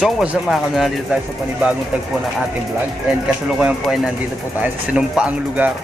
So, what's up mga kanal? Tayo sa panibagong tagpo ng ating vlog. And kasalukuyan po ay nandito po tayo sa sinumpaang lugar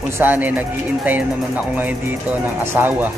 kung saan ay nag-iintay na naman ako ngayon dito ng asawa.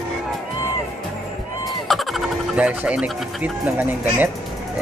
Dahil siya ay nag-fit ng kanyang damit.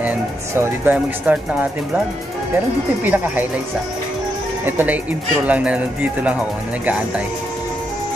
And so, dito tayo mag-start ng ating vlog. Pero dito yung pinaka-highlights ah. Ito lang intro lang na nandito lang ako na nag-aantay.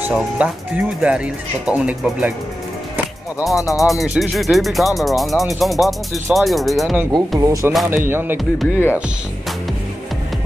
So, back to you, Daryl, sa totoong nagbablog. Mataan ang aming CCTV camera ng isang batang si Sayuri ay nanggugulo sa nanay niyang nagbibs.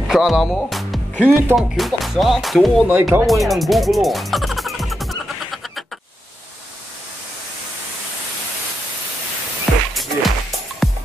Kala mo, kitang-kita sa akto na ikaw ay nanggugulo.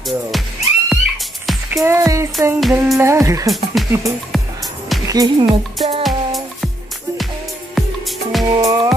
Go. Skies ang dalaga Aking mata Wow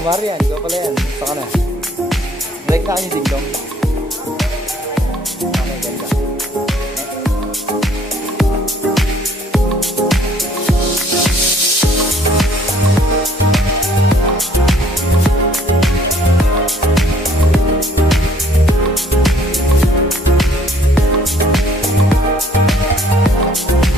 Marian, ikaw pala yan. Gusto ka na. Break na kami dingdong. Okay,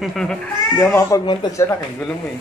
Hindi ako makapag-montage anak eh. Gulo mo eh.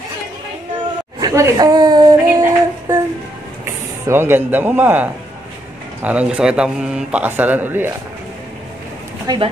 So, ang ganda mo ma. Parang gusto kitang pakasalan uli ah. Okay ba?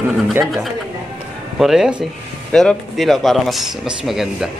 Mm, ganda. Parehas eh. Pero di lang, parang mas, mas maganda.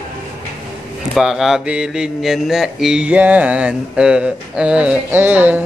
Baka bilhin niya na iyan. Uh, uh, uh.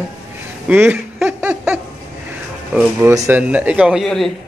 Ubusan na. Ikaw, Yuri.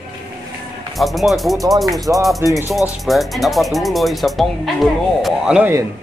At bumalik po tayo sa ating suspect na patuloy sa panggulo. Ano yun?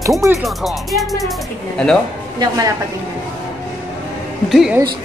Tumika ka! Hindi ako malapad tignan. Ano? Hindi ako malapad tignan. Hindi, ayos.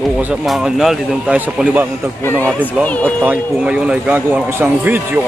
So what's up mga kanal, dito tayo sa panibagong tagpo ng ating vlog. At tayo po ngayon ay gagawa ng isang video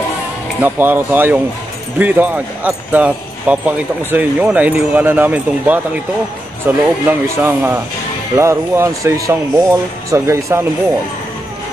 na para tayong bidag. At uh, papakita ko sa inyo na iniwan na namin itong batang ito sa loob ng isang uh, laruan sa isang mall sa Gaisano Mall.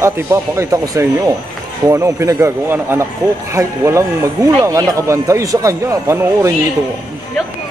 At ipapakita ko sa inyo kung ano ang pinagagawa ng anak ko kahit walang magulang ang nakabantay sa kanya. Panoorin niyo ito Look po.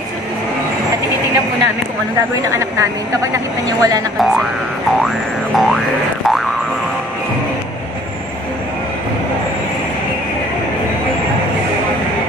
At tinitingnan po namin kung anong gagawin ng anak namin kapag nakita niya wala na kami sa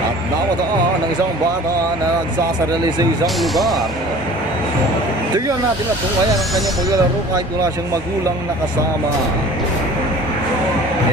At nawataan ng isang bata na nagsasarili sa isang lugar. Tignan natin at kung kaya ang kanyang paglalaro kahit wala siyang magulang nakasama.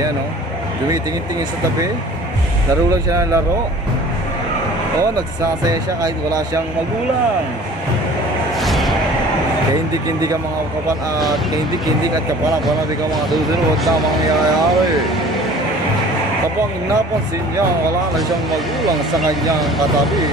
Ayan o, oh, tumitingin-tingin sa tabi. Laro lang siya ng laro. O, oh, nagsasaya siya kahit wala siyang magulang. Kaya hindi hindi ka mga kapan at kaya hindi hindi at kapala para di ka mga susunod na mangyayari. Kapag napansin niya wala na siyang magulang sa kanyang katabi,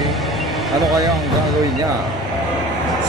ano kaya ang gagawin niya?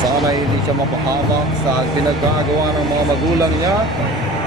Sana hindi siya mapahamak sa pinagkagawa ng mga magulang niya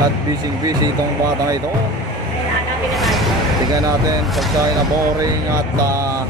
at busy-busy itong bata ito. Tingnan natin pag siya na boring at uh,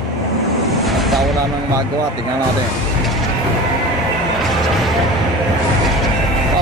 at wala nang magawa. Tingnan natin.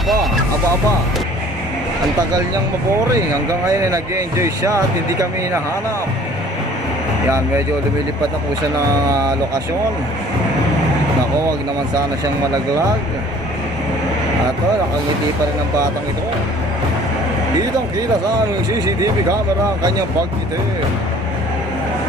Aba, aba, aba. Ang tagal niyang maboring. Hanggang ngayon ay nag-enjoy siya at hindi kami hinahanap. Yan, medyo lumilipad na po siya ng ah, lokasyon. Nako, wag naman sana siyang malaglag. At oh, nakangiti pa rin ang batang ito. Kitang kita sa aming CCTV camera ang kanyang pagkiti.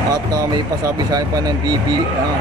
At uh, may pasabi sa pa ng BP. Uh,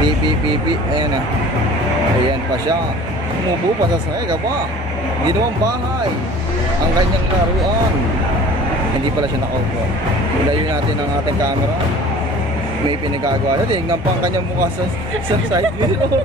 BP, BP. Ayan na. Ayan pa siya. Umupo pa sa sahig, aba. Ginawang bahay. Ang kanyang laruan. Hindi pala siya nakaupo. Ilayo natin ang ating camera. May pinagagawa na. Tingnan pa ang kanyang mukha sa, sa side mirror.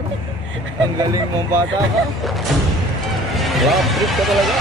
Ang galing mong bata ka. Love trip ka talaga.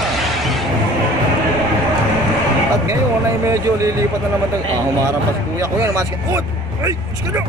At ngayon ay medyo lilipat na naman tayo. Ah, humarap pa si kuya. Kuya, namas ka. Uy! Ay! Ka na!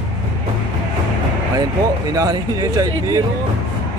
Ayan po, inahalin niya yung side mirror.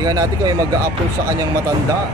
Tingnan natin kung may mag-a-approach sa kanyang matanda.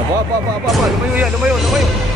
Aba, aba, aba, aba, aba. Lumayo yan, lumayo, lumayo.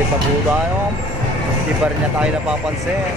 Lumalapit na tayo. Hindi pa rin niya tayo napapansin.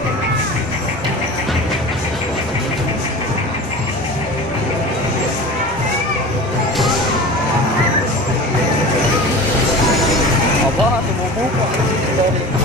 Aba, tumubo pa. Lumayo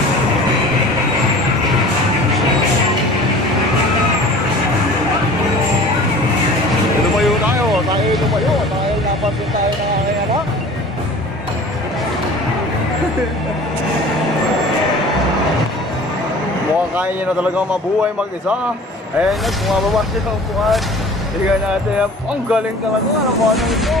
kaya niya na talaga mabuhay mag-isa. Ayan na, bumababa siya ng buwan. Tingnan natin, ang galing talaga. Ano ba na ito?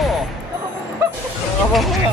Nakababa.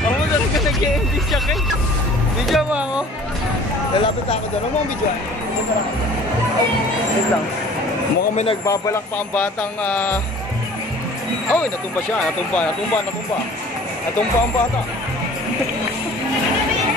Ako talaga nag-i-enjoy siya kay. Video mo ako. Lalapit ako doon. Ano mo ang video? Wait lang. Mukhang may nagbabalak pa ang batang ah... Oh, natumba siya. Natumba, natumba, natumba. Natumba ang bata.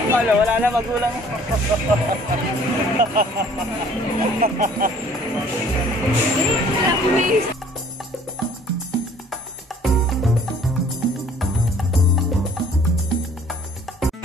Wala, wala na magulang.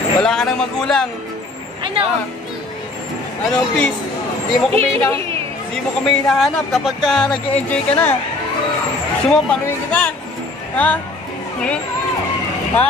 Wala ka ng magulang. Ano? Ah. Ano, peace? Di mo kami na, di mo kami hinahanap kapag ka nag-enjoy ka na. Gusto mo, panuhin kita? Ha? Hmm? Ha?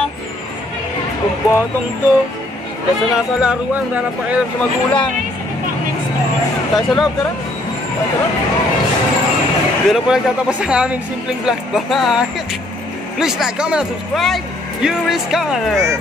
Kung batong to, kasi nasa laruan, wala nang pakialam sa magulang. Tayo sa loob, tara. Tayo sa loob. Pero po nagtatapos ang aming simpleng vlog. Bye! Please like, comment, and subscribe. Yuri's Corner.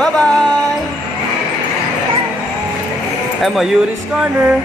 Bye-bye! Emo, Yuri's Corner.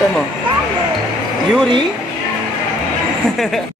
Emo. Yuri?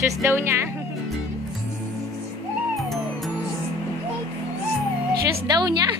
Shoes daw niya. Shoes daw niya.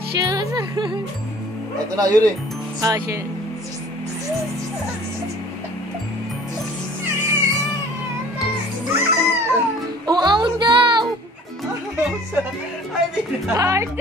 Shoes. Ito na, Yuri. oh, shoes. Oh, oh no! Ay, di na. Heart!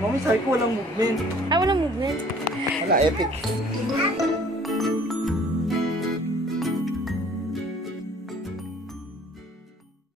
Mami, sabi ko walang movement. Ay, walang movement. Wala, epic.